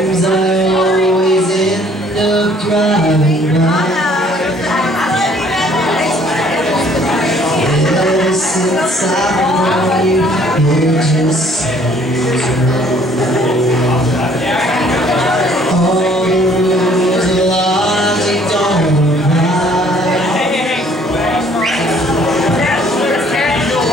Seems always driving Ever since I've you, you just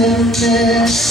tenderness